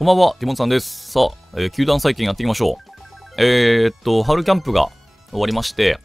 こんばんは、ティモンさんです。さあ、えー球団再建やっていきましょう。えー、っと、春キャンプが終わりまして、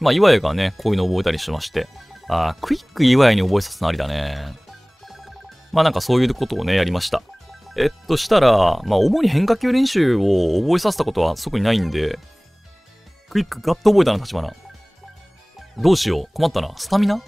まあ、岩屋がね、こういうの覚えたりしまして、あクイック岩屋に覚えさすのありだね。まあ、なんかそういうことをね、やりました。えっと、したら、まあ、主に変化球練習を覚えさせたことは特にないんで、クイックガッと覚えたな、立花。どうしよう。困ったな。スタミナ？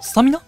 スタミナ？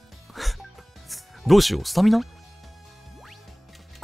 どうしよう。スタミナ？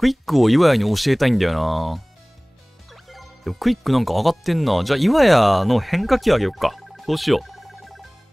クイックを岩屋に教えたいんだよな。でもクイックなんか上がってんな。じゃあ岩屋の変化球あげよっか。どうしよう。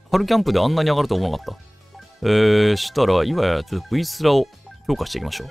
春キャンプであんなに上がると思わなかった。えー、したら岩屋ちょっと V スラを強化していきましょ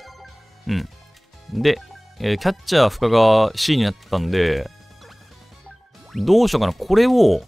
う。うん。で、えーキャッチャー深川 C になったんで、どうしようかな。これを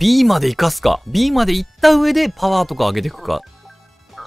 B まで行かすか。B まで行った上でパワーとか上げていくか。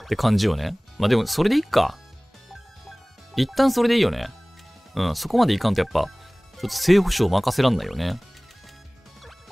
って感じよね。まあでもそれでいいか。一旦それでいいよね。うん、そこまでいかんとやっぱ、ちょっと正捕手を任せらんないよね。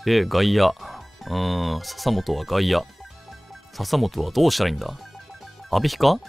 で、外野。うーん、笹本は外野。笹本はどうしたらいいんだ？安倍比か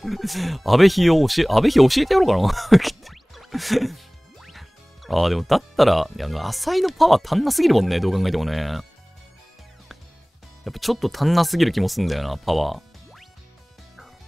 安倍比を教え、安倍比教えてやろうかな ああ、でもだったら、いや、浅井のパワー足んなすぎるもんね、どう考えてもね。やっぱちょっと足んなすぎる気もすんだよな、パワー。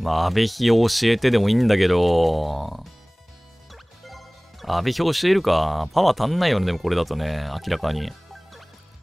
まあ、安倍比を教えてでもいいんだけど、安倍比教えるか。パワー足んないよね、でもこれだとね、明らかに。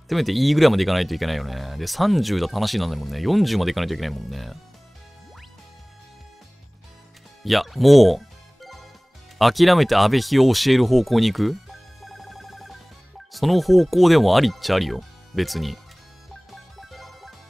せめて E ぐらいまでいかないといけないよね。で、30だと話になんないもんね。40までいかないといけないもんね。いや、もう、諦めて安倍比を教える方向に行く？その方向でもありっちゃありよ。別に。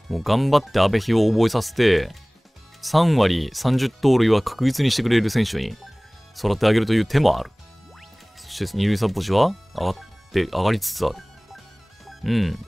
もう頑張って安倍比を覚えさせて、3割30盗塁は確実にしてくれる選手に育て上げるという手もある。そして二塁三星は上がって、上がりつつある。うん。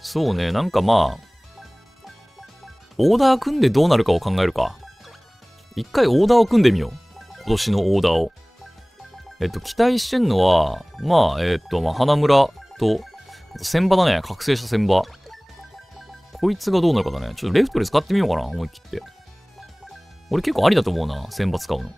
そうね、なんかまあ、オーダー組んでどうなるかを考えるか。一回オーダーを組んでみよう。今年のオーダーを。えっと、期待してんのは、まあ、えっと、まあ、花村と、千場だね。覚醒した千場。こいつがどうなるかだね。ちょっとレフトで使ってみようかな、思い切って。俺結構ありだと思うな、千場使うの。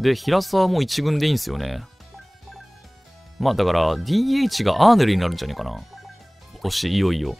で、平沢も一軍でいいんすよね。まあだから、DH がアーネルになるんじゃねえかな。今年いよいよ。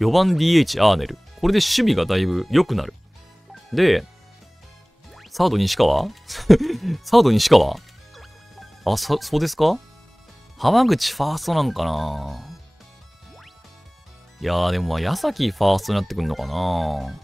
4番 DH アーネル。これで守備がだいぶ良くなる。で、サード西川？サード西川？あ、そ、そうですか？浜口ファーストなんかないやーでもまあ矢崎ファーストになってくんのかな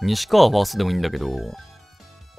西川ファーストでもいいんだけど、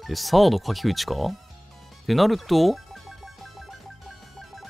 で、サード柿内か？ってなると、ちょっ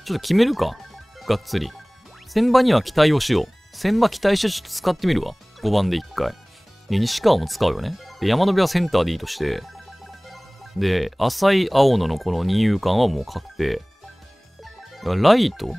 と決めるか。がっつり。千場には期待をしよう。千場期待してちょっと使ってみるわ。5番で1回。で、西川も使うよね。で、山野辺はセンターでいいとして。で、浅井青野のこの二遊間はもう確定。だからライト？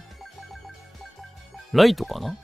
ライトかな？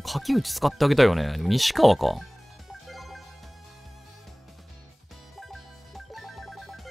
柿内使ってあげたいよね。でも西川か。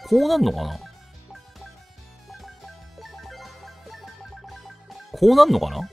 こうなんのかな？こうなんのかな？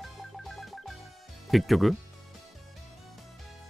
結局？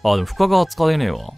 あ、でも深川使えねえわ。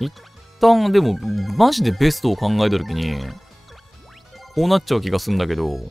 一旦、でも、マジでベストを考えたときに、こうなっちゃう気がするんだけど、ち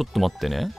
ょっと待ってね。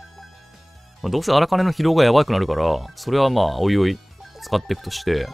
まあ、どうせ荒金の疲労がやばくなるから、それはまあ、おいおい使っていくとして、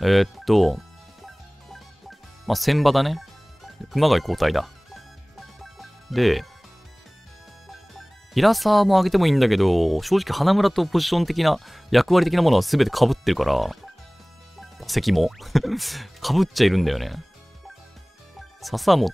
えーっと、まあ、千場だね。熊谷交代だ。で、平沢も上げてもいいんだけど、正直花村とポジション的な役割的なものは全て被ってるから、席も。被っちゃいるんだよね。笹本。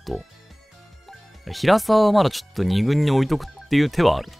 平沢はまだちょっと2軍に置いとくっていう手はある。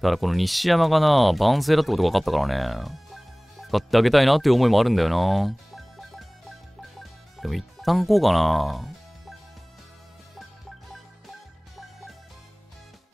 だからこの西山がな、万世だってことが分かったからね。使ってあげたいなっていう思いもあるんだよな。でも一旦こうかな。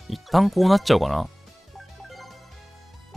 一旦こうなっちゃうかな。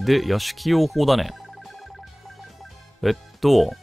で、野手起用法だね。えっと、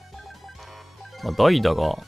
まあ、代打が、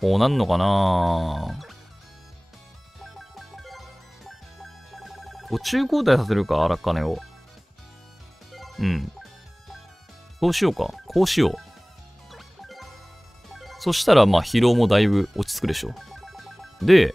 こうなんのかな途中交代させるか、荒金を。うん。そうしようか。こうしよう。そしたら、まあ、疲労もだいぶ落ち着くでしょ。で、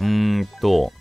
うーんと、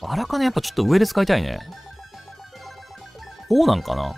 荒金やっぱちょっと上で使いたいね。こうなんかな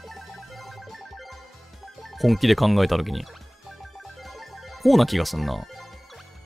本気で考えたときに。こうな気がすんな。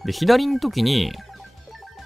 で、左の時に、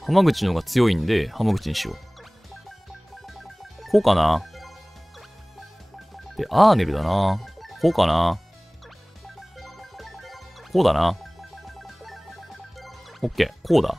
浜口の方が強いんで、浜口にしよう。こうかな。で、アーネルだな。こうかな。こうだな。オッケー。こうだ。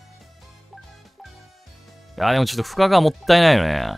いや、でもちょっと負荷がもったいないよね。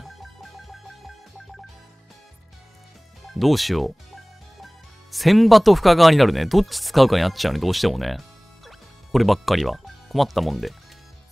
どうしよう。千場と深川になるね。どっち使うかになっちゃうね。どうしてもね。こればっかりは。困ったもんで。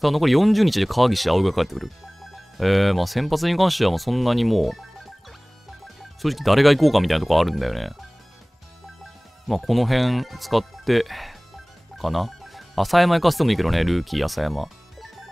さあ、残り40日で川岸葵が帰ってくる。えー、まあ先発に関してはもうそんなにもう、正直誰が行こうかみたいなとこあるんだよね。まあこの辺使って、かな。浅山行かせてもいいけどね、ルーキー浅山。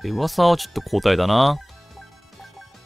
で、噂はちょっと交代だな。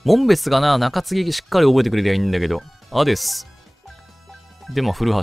門別がな、中継ぎしっかり覚えてくれりゃいいんだけど。あです。で、まあ、古橋。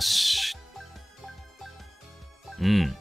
うん。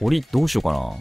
折、どうしようかな。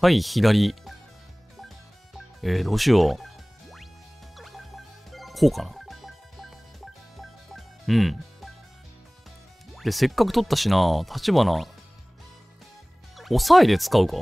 対左。えー、どうしよう。こうかな。うん。で、せっかく取ったしな、立花、抑えで使うか？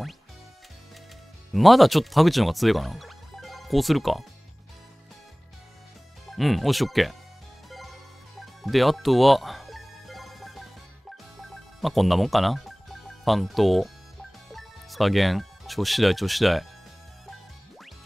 まだちょっと田口の方が強いかな。こうするか。うん、おし、オッケー。で、あとは、まあ、こんなもんかな。担当、下限、調子次第、調子次第。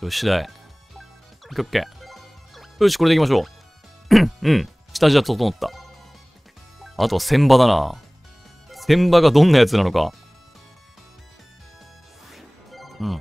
調子次第。オッケーオッケー。よし、これでいきましょう。うん、下地は整った。あとは千場だな。千場がどんなやつなのか。うん。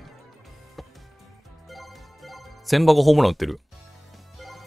千場がホームラン打ってる。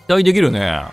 期待できるね。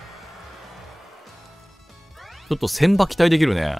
ちょっと千場期待できるね。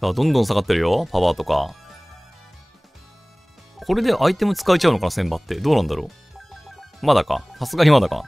さあ、どんどん下がってるよ。パワーとか。これでアイテム使えちゃうのかな、千場って。どうなんだろう。まだか。さすがにまだか。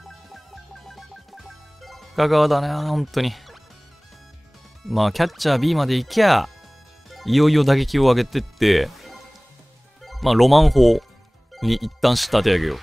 深川だな、本当に。まあ、キャッチャー B まで行きゃ、いよいよ打撃を上げてって、まあ、ロマン砲に一旦仕立て上げよ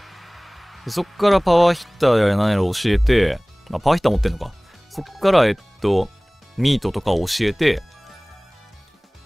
う。そっからパワーヒッターや何やら教えて、まあ、パワーヒッター持ってんのか。そっから、えっと、ミートとかを教えて、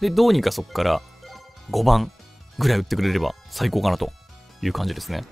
で、どうにかそっから5番ぐらい打ってくれれば最高かなという感じですね。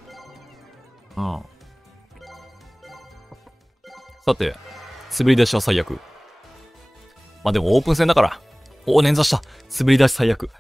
うん。さて、滑り出しは最悪。まあでもオープン戦だから。おお、捻挫した。滑り出し最悪。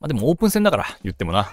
まあでもオープン戦だから、言ってもな。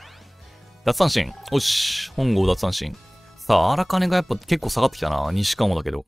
奪三振。よし。本郷奪三振。さあ、荒金がやっぱ結構下がってきたな。西川もだけど。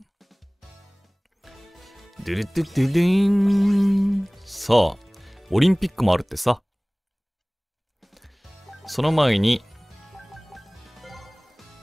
でれてででーん。さあ、オリンピックもあるってさ。その前に、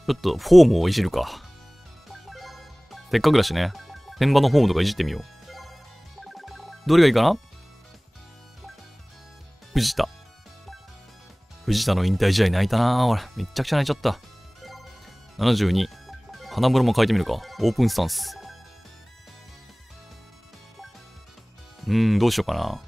ちょっとフォームをいじるか。せっかくだしね。天場のフォームとかいじってみよう。どれがいいかな？藤田。藤田の引退試合泣いたなほら、めっちゃくちゃ泣いちゃった。72。花風呂も変えてみるか。オープンスタンス。うーん、どうしようかな。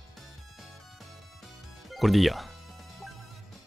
これでいいや。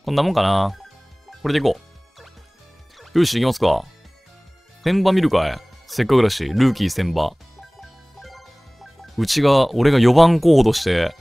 こんなもんかな？これでいこう。よし、行きますか。千場見るかい？せっかくだし、ルーキー千場。うちが、俺が4番候補として、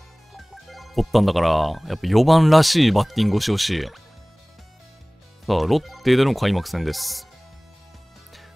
取ったんだから、やっぱ4番らしいバッティングをしてほしい。さあ、ロッテでの開幕戦です。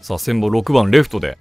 さあ、先方6番レフトで、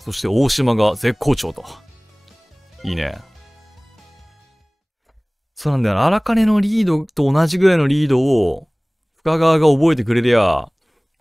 そして大島が絶好調と。いいね。そうなんだよ。荒金のリードと同じぐらいのリードを、深川が覚えてくれりゃ、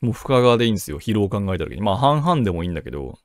もう深川でいいんですよ。疲労を考えた時に。まあ半々でもいいんだけど、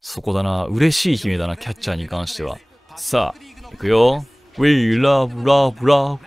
そこだな。嬉しい悲鳴だな、キャッチャーに関しては。さあ、行くよ。We love, love, love,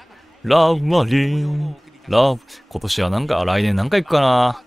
love Marine, love. 今年は何回、来年何回行くかな。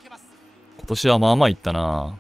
今年はまあまあ行ったな。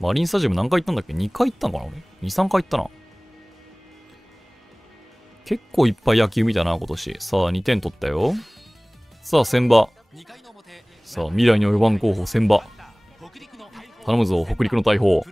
マリンスタジアム何回行ったんだっけ ?2 回行ったのかな俺 ?2、3回行ったな。結構いっぱい野球見たな、今年。さあ、2点取ったよ。さあ、千場。さあ、未来の4番候補、千葉。頼むぞ、北陸の大砲。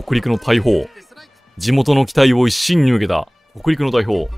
北陸の大砲。地元の期待を一身に受けた。北陸の大砲。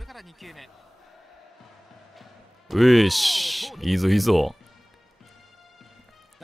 うえし、いいぞいいぞ。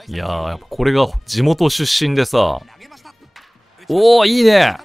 いやー、やっぱこれが地元出身でさ。おー、いいね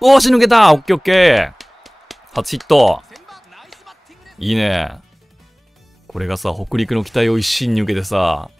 おーし抜けたオッケーオッケー初ヒットいいねこれがさ、北陸の期待を一身に受けてさ、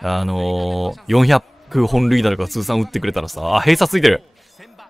あのー、400本塁打とか通算打ってくれたらさ、あ、閉鎖ついてる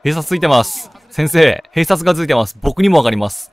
閉鎖ついてます先生、閉鎖がついてます。僕にもわかります。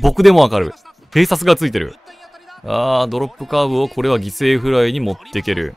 僕でもわかる。閉鎖がついてる。あー、ドロップカーブをこれは犠牲フライに持っていける。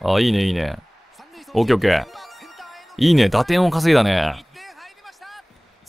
あー、いいね、いいね。オッケーオッケー。いいね、打点を稼いだね。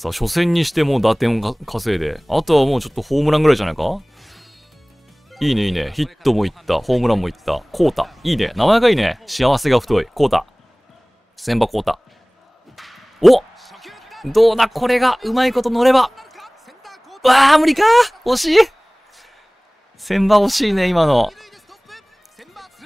さあ、初戦にしてもう打点を稼いで。あとはもうちょっとホームランぐらいじゃないか？いいね、いいね。ヒットもいった。ホームランもいった。コータ。いいね。名前がいいね。幸せが太い。コータ。千葉コータ。おどうだ？これがうまいこと乗れば。わあ、無理か？惜しい？千葉惜しいね、今の。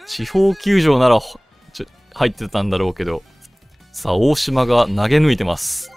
地方球場なら、ちょ、入ってたんだろうけど。さあ、大島が投げ抜いてます。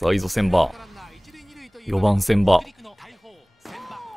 さあ、いいぞ、千葉。4番千葉。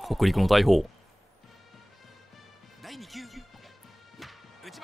北陸の大砲。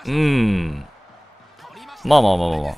うん。まあまあまあまあまあ。し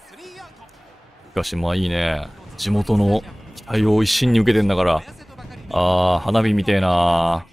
かしまあいいね。地元の期待を一身に受けてんだから。あー、花火みてえな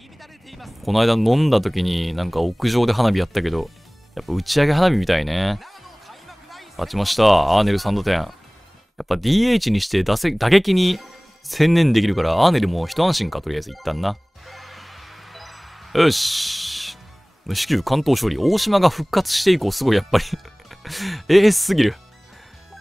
この間飲んだ時になんか屋上で花火やったけど、やっぱ打ち上げ花火みたいね。勝ちました。アーネル3度点。やっぱ DH にして打打撃に専念できるから、アーネルも一安心か、とりあえず一旦な。よし。無四球関東勝利。大島が復活して以降、すごいやっぱり エースすぎる。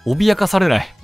脅かされない。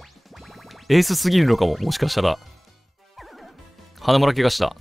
エースすぎるのかも、もしかしたら。花村怪我した。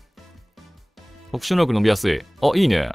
特殊能力伸びやすい。あ、いいね。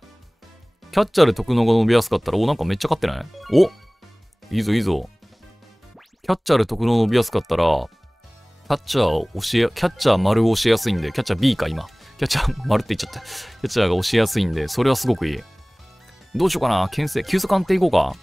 キャッチャーで特能が伸びやすかったら、お、なんかめっちゃ勝ってない？おいいぞいいぞ。キャッチャーで特能伸びやすかったら、キャッチャーを教え、キャッチャー丸を教えやすいんで、キャッチャー B か、今。キャッチャー丸って言っちゃった。キャッチャーが教えやすいんで、それはすごくいい。どうしようかな。牽制、急速安定いこうか。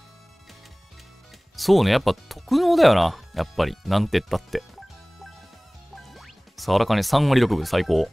そうね、やっぱ特能だよな。やっぱり。なんて言ったって。さあ、あらかね3割6分最高。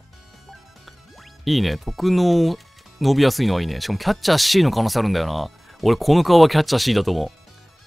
いいね。特能伸びやすいのはいいね。しかもキャッチャー C の可能性あるんだよな。俺この顔はキャッチャー C だと思う。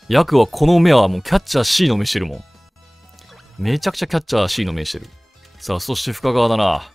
ヤクはこの目はもうキャッチャー C の目してるもん。めちゃくちゃキャッチャー C の目してる。さあ、そして深川だな。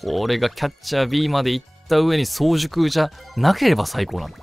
これがキャッチャー B まで行った上に早熟じゃなければ最高なんだ。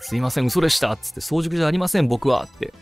すいません、嘘でしたつって、早熟じゃありません、僕はって。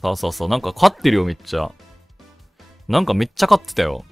さあさあさあ、なんか勝ってるよ、めっちゃ。なんかめっちゃ勝ってたよ。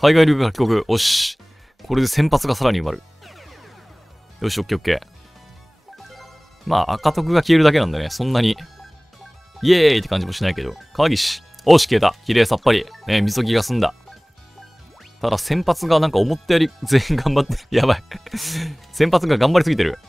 海外留学帰国。おし。これで先発がさらに埋まる。よし、オッケーオッケー。まあ、赤徳が消えるだけなんだね。そんなに。イエーイって感じもしないけど。川岸。おし、消えた。綺麗さっぱり。ねみそぎが済んだ。ただ先発がなんか思ったより全員頑張って、やばい先発が頑張りすぎてる。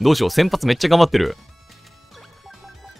どうしよう、先発めっちゃ頑張ってる。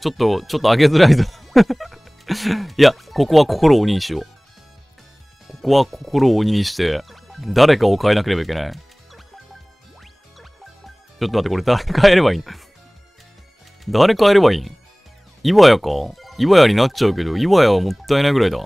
ちょっと、ちょっと上げづらいぞ いや、ここは心を鬼にしよう。ここは心を鬼にして、誰かを変えなければいけない。ちょっと待って、これ誰変えればいいん誰変えればいいん岩屋か？岩屋になっちゃうけど、岩屋はもったいないぐらいだ。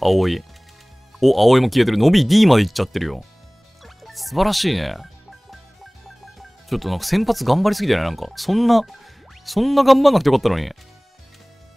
葵。お、葵も消えてる。伸び D まで行っちゃってるよ。素晴らしいね。ちょっとなんか先発頑張りすぎてない？なんか。そんな、そんな頑張んなくてよかったのに。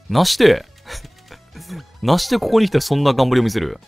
なして。なしてここに来てそんな頑張りを見せる。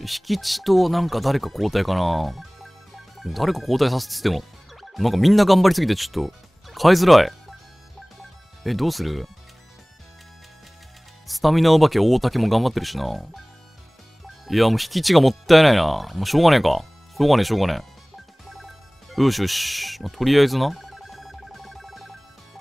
引き地となんか誰か交代かな。誰か交代させつっても、なんかみんな頑張りすぎてちょっと変えづらい。え、どうする？スタミナお化け大竹も頑張ってるしな。いや、もう引き地がもったいないな。もうしょうがねえか。しょうがねえ、しょうがねえ。よしよし。まあ、とりあえずな。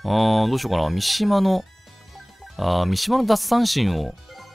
あー、どうしようかな。三島の、あー、三島の奪三振を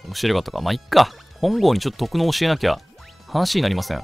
教えればかったか。まあ、いっか。本郷にちょっと特能教えなきゃ話になりません。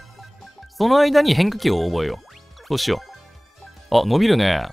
その間に変化球を覚えよう。そうしよう。あ、伸びるね。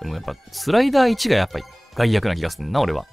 でもやっぱ、スライダー1がやっぱり害悪な気がするな、俺は。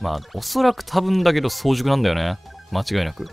まあ、おそらく多分だけど早熟なんだよね。間違いなく。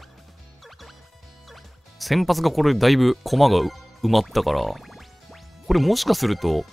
先発がこれだいぶ駒が埋まったから、これもしかすると、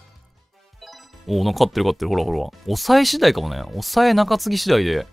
おお、なんか勝ってる勝ってる。ほらほら。抑え次第かもね。抑え中継ぎ次第で。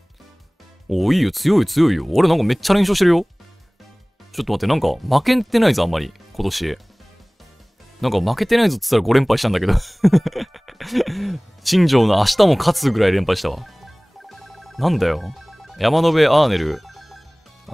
おお、いいよ。強い強いよ。俺なんかめっちゃ連勝してるよ。ちょっと待って、なんか負けてないぞ、あんまり。今年。なんか負けてないぞって言ったら5連敗したんだけど 新庄の明日も勝つぐらい連敗したわ。なんだよ。山野辺アーネル。あ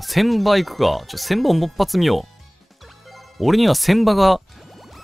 ー、千場行くか。ちょ、千場もっ発見よう。俺には千場が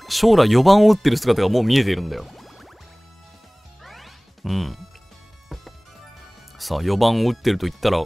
将来4番を打ってる姿がもう見えているんだよ。うん。さあ、4番を打ってると言ったら、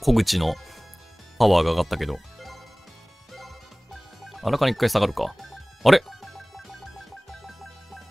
小口のパワーが上がったけど。あらかに一回下がるか。あれ？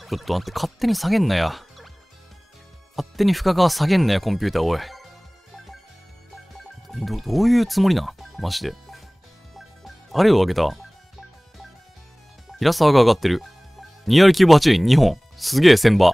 ちょっと待って、勝手に下げんなや。勝手に深川下げんなよ、コンピューター、おい。ど、どういうつもりなマジで。あれを上げた平沢が上がってる。2割9分8厘2本。すげえ、千場。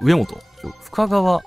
上本。深川。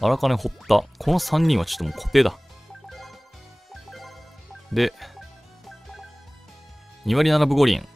荒金堀田。この3人はちょっともう固定だ。で、2割7分5厘。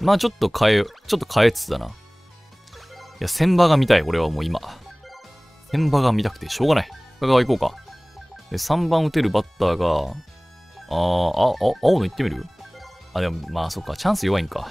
まあちょっと変え、ちょっと変えつつだな。いや、千場が見たい、俺はもう今。千場が見たくてしょうがない。深川行こうか。で、3番打てるバッターが、あー、あ、あ、青野行ってみる？あ、でも、まあそっか、チャンス弱いんか。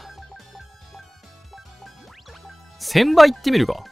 1000倍行ってみるか。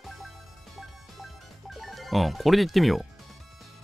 うん、これで行ってみよ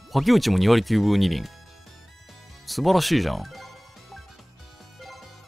う。柿内も2割9分2厘。素晴らしいじゃん。さ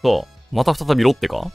あ、また再びロッテか？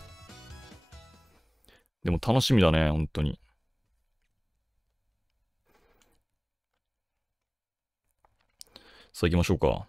でも楽しみだね、本当に。さあ行きましょうか。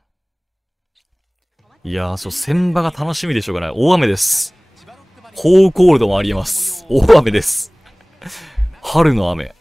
いやー、そう、千場が楽しみでしょうがない。大雨です。ホーコールドもありえます。大雨です。春の雨。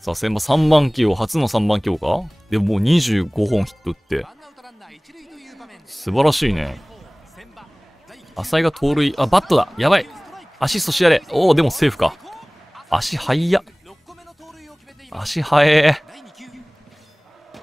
さあ、千場3番起用、初の3番起用か？でももう25本ヒット打って。素晴らしいね。浅井が盗塁、あ、バットだ。やばい。アシストしやれ。おお、でもセーフか。足速や。足速え。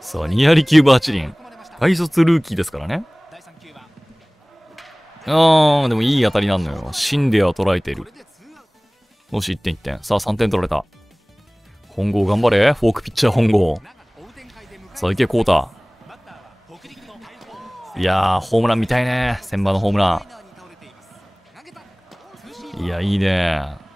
さあ、ニアリキューバーチリン。大卒ルーキーですからね。あー、でもいい当たりなんのよ。シンデアを捉えている。もし1点1点。さあ、3点取られた。本郷頑張れ。フォークピッチャー本郷。さあ、行け、コータいやー、ホームラン見たいね。千番のホームラン。いや、いいね。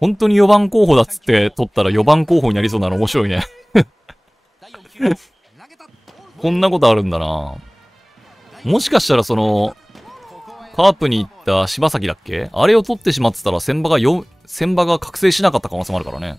本当に4番候補だっつって取ったら4番候補になりそうなの面白いね こんなことあるんだな。もしかしたらその、カープに行った柴崎だっけ？あれを取ってしまってたら千場が4、千場が覚醒しなかった可能性もあるからね。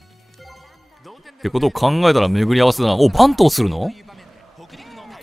ってことを考えたら巡り合わせだな。お、バントをするの？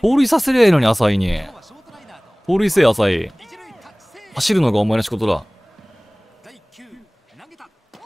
盗塁させりゃいいのに浅いに。盗塁せえ浅い。走るのがお前の仕事だ。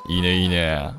いいね、いいね。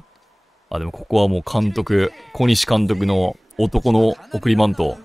あ、でもここはもう監督、小西監督の男の送りバント。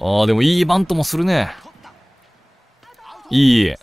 ああ、でもいいバントもするね。いい。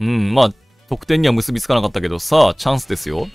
うん、まあ、得点には結びつかなかったけど、さあ、チャンスですよ。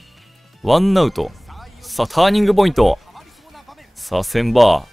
ワンアウト。さあ、ターニングポイント。さあ、千場。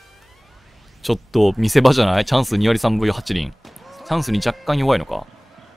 ちょっと見せ場じゃない？チャンス2割3分8厘。チャンスに若干弱いのか？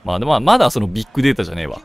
まあ、でもまだそのビッグデータじゃねえわ。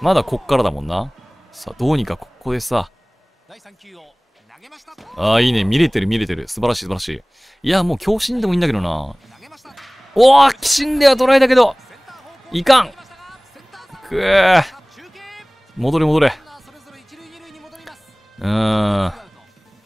まだこっからだもんな。さあ、どうにかここでさ。ああ、いいね。見れてる見れてる。素晴らしい素晴らしい。いや、もう強心でもいいんだけどな。おおきしんでは捉えたけど、いかん。くー。戻れ戻れ。うーん。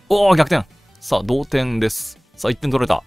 おお逆転。さあ、同点です。さあ、1点取られた。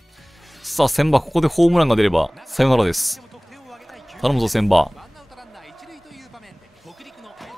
さあ、千葉、ここでホームランが出れば、さよならです。頼むぞ、千葉。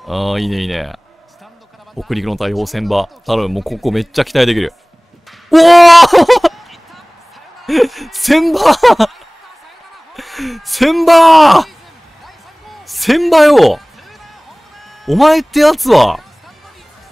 ああ、いいね、いいね。北陸の大砲千葉。頼む、もうここめっちゃ期待できる。おお千葉千葉千葉よお前ってやつは、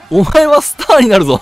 お前はスターになるぞ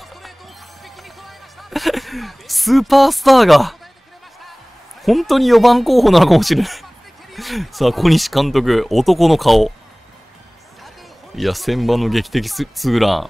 スーパースターが、本当に4番候補なのかもしれないさあ、小西監督、男の顔。いや、千葉の劇的ツーラン。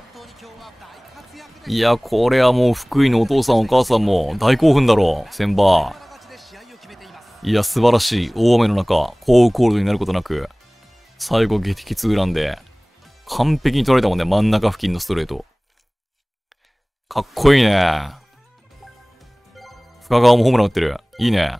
いや、これはもう福井のお父さんお母さんも大興奮だろう、千葉。いや、素晴らしい。大雨の中、コールコールドになることなく、最後、激突ツーランで、完璧に取られたもんね、真ん中付近のストレート。かっこいいね。深川もホームラン打ってる。いいね。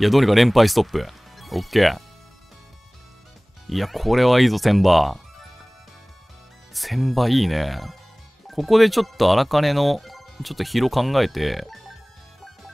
いや、どうにか連敗ストップ。オッケー。いや、これはいいぞ、千葉。千葉いいね。ここでちょっと荒金の、ちょっと疲労考えて、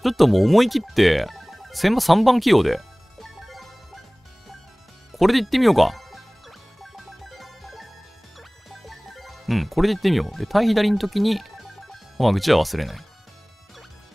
ちょっともう思い切って、千葉3番起用で、これで行ってみようか。うん、これで行ってみよう。で、対左の時に、浜口は忘れない。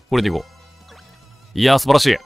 これで行こう。いやー、素晴らしい。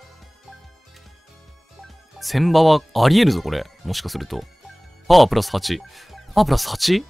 千場はあり得るぞ、これ。もしかすると。パワープラス8。パワープラス 8?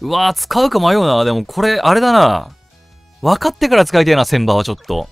うわー、使うか迷うな。でもこれ、あれだな。分かってから使いたいな、千場はちょっと。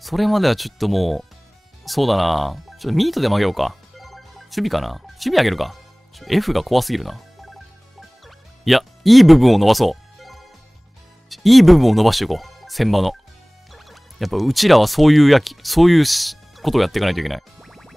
それまではちょっともう、そうだな。ちょっとミートで曲げようか。守備かな？守備上げるか。F が怖すぎるな。いや、いい部分を伸ばそう。いい部分を伸ばしていこう。千場の。やっぱうちらはそういうやき、そういうことをやっていかないといけない。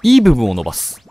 いい部分を伸ばす。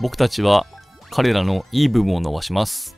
僕たちは彼らのいい部分を伸ばします。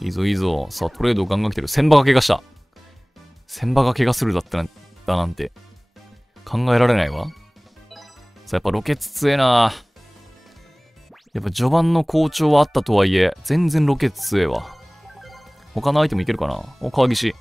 いいぞいいぞ。さあ、トレードガンガン来てる。千葉が怪我した。千葉が怪我するだったら、だなんて。考えられないわ。さあ、やっぱロケツ強えなやっぱ序盤の好調はあったとはいえ、全然ロケツ強えわ。他のアイテムいけるかな？お、川岸。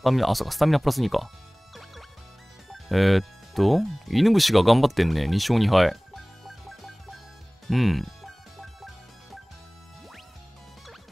スタミナ、あ、そうか、スタミナプラス2か。えー、っと、犬伏が頑張ってんね。2勝2敗。うん。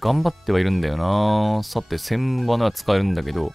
頑張ってはいるんだよなさて、千花は使えるんだけど、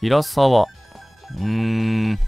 平沢。うーん。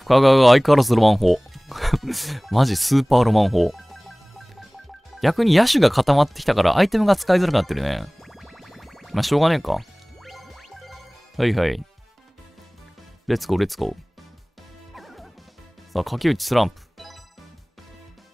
深川が相変わらずロマン砲。マジスーパーロマン砲。逆に野手が固まってきたからアイテムが使いづらくなってるね。まあ、しょうがねえか。はいはい。レッツゴー、レッツゴー。さあ、柿内スランプ。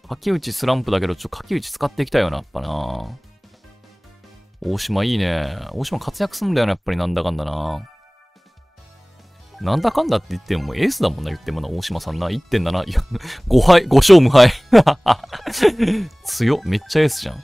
柿内スランプだけど、ちょっと柿内使っていきたいよな、やっぱな。大島いいね。大島活躍すんだよな、やっぱりなんだかんだな。なんだかんだって言ってもエースだもんな、言ってもな、大島さんな。1.7、いや、5敗、5勝無敗。強めっちゃエースじゃん。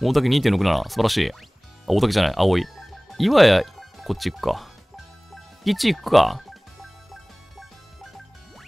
大竹2.67、素晴らしい。大竹じゃない、青い。岩屋、こっち行くか。1行くか。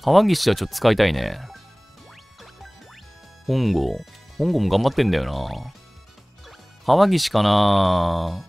川岸はちょっと使いたいね。本郷。本郷も頑張ってんだよな。川岸かな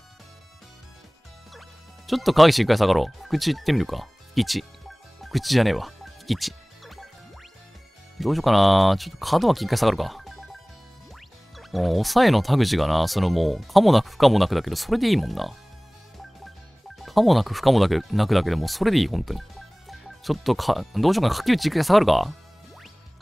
ちょっと川岸一回下がろう。福地行ってみるか。1。福地じゃねえわ。1。どうしようかなちょっと門脇一回下がるか。もう、抑えの田口がな、そのもう、かもなく不可もなくだけど、それでいいもんな。かもなく不可もなくなくだけでもう、それでいい、本当に。ちょっとか、どうしようかな。書き打ち一回下がるか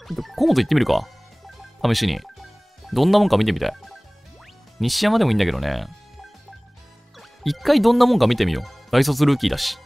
ちょっと、河本行ってみるか。試しに。どんなもんか見てみたい。西山でもいいんだけどね。一回どんなもんか見てみよう。大卒ルーキーだし。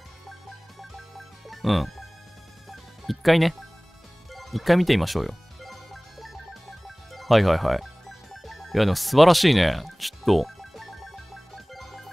うん。一回ね。一回見てみましょうよ。はいはいはい。いやでも素晴らしいね。ちょっと。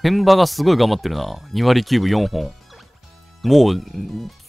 天場がすごい頑張ってるな。2割キューブ4本。もう、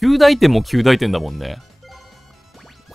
9大点も9大点だもんね。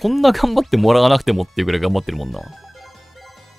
こんな頑張ってもらわなくてもっていうぐらい頑張ってるもんな。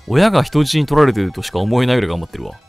親が人質に取られてるとしか思えないぐらい頑張ってるわ。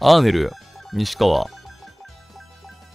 アーネル、西川。う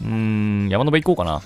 ーん、山辺行こうかな。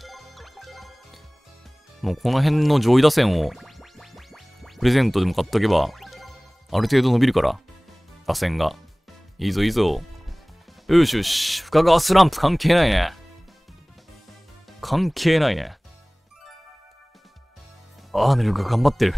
もうこの辺の上位打線を、プレゼントでも買っとけば、ある程度伸びるから、打線が。いいぞいいぞ。よしよし、深川スランプ関係ないね。関係ないね。アーネルが頑張ってる。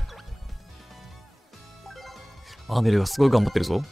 アーネルがすごい頑張ってるぞ。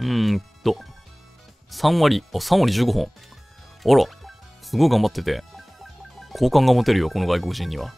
うーんと、3割、あ、3割15本。あら、すごい頑張ってて。好感が持てるよ、この外国人には。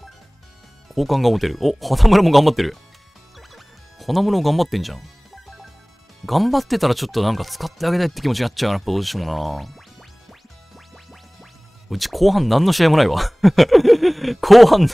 好感が持てる。お、花村も頑張ってる。花村も頑張ってんじゃん。頑張ってたらちょっとなんか使ってあげたいって気持ちになっちゃうな、やっぱどうしてもな。うち後半何の試合もないわ。後半、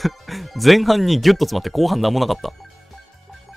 前半にギュッと詰まって後半何もなかった。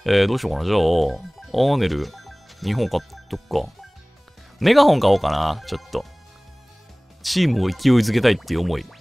えー、どうしようかな。じゃあ、アーネル、2本買っとくか。メガホン買おうかな。ちょっと。チームを勢いづけたいっていう思い。こ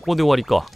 こで終わりか。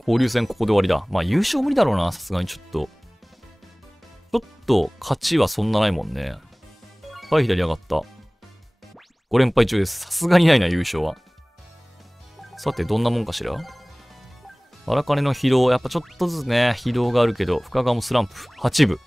交流戦ここで終わりだ。まあ優勝無理だろうな、さすがにちょっと。ちょっと勝ちはそんなないもんね。はい、左上がった。5連敗中です。さすがにないな、優勝は。さて、どんなもんかしら？荒金の疲労、やっぱちょっとずつね、疲労があるけど、深川もスランプ。8部。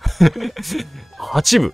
8部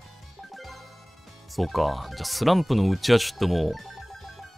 そうか。じゃあ、スランプのうちはちょっともう、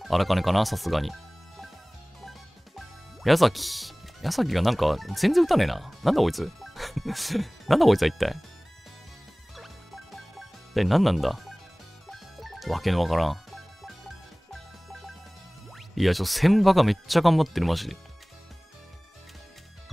荒金かな、さすがに。矢崎。矢崎がなんか、全然打たねえな。なんだこいつ なんだこいつは一体。一体何なんだ？わけのわからん。いや、ちょ、千場がめっちゃ頑張ってる、マジで。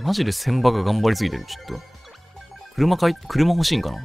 マジで千場が頑張りすぎてる、ちょっと。車買い、車欲しいんかな？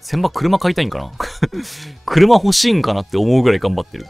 千場車買いたいんかな？車欲しいんかなって思うぐらい頑張ってる。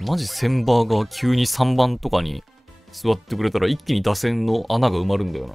マジ千場が急に3番とかに座ってくれたら一気に打線の穴が埋まるんだよな。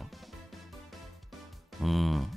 うん。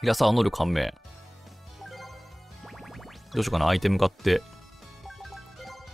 平沢能力判明。どうしようかな、アイテム買って。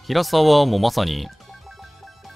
平沢はもうまさに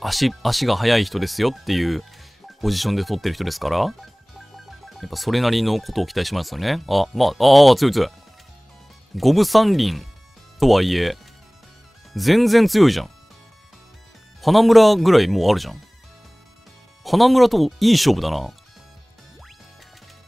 足、足が速い人ですよっていうポジションで取ってる人ですから、やっぱそれなりのことを期待しますよね。あ、まあ、ああ、強い強い。五分三輪とはいえ、全然強いじゃん。花村ぐらいもうあるじゃん。花村といい勝負だな。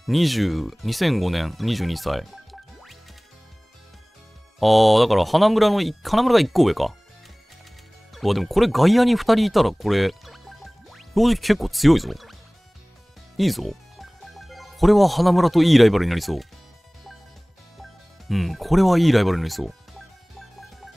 20、2005年、22歳。ああ、だから花村の、花村が1個上か。うわ、でもこれ外野に2人いたらこれ、正直結構強いぞ。いいぞ。これは花村といいライバルになりそう。うん、これはいいライバルになりそう。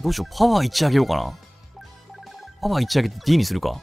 どうしよう、パワー1上げようかな。パワー1上げて D にするか。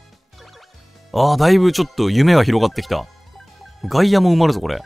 ああ、だいぶちょっと夢が広がってきた。外野も埋まるぞ、これ。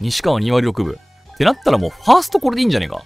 西川2割6分。ってなったらもうファーストこれでいいんじゃねえか。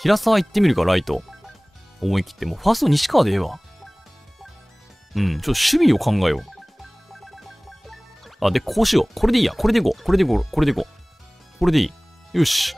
平沢行ってみるか、ライト。思い切って。もうファースト西川でええわ。うん、ちょっと守備を考えよう。あ、で、こうしよう。これでいいや。これでいこう。これでいこう。これでいこう。これでいい。よし。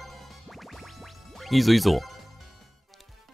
いいぞ、いいぞ。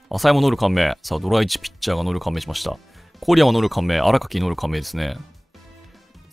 浅山乗る感銘。さあ、ドラ1ピッチャーが乗る感銘しました。郡山乗る感銘。荒垣乗る感銘ですね。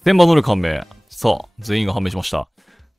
千葉乗る感銘。さあ、全員が判明しました。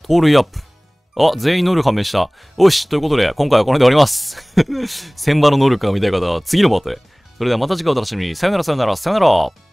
盗塁アップ。あ、全員能力判明した。よし、ということで、今回はこれで終わります。千場の能力が見たい方は次のバトル。それではまた次回お楽しみに。さよならさよならさよなら。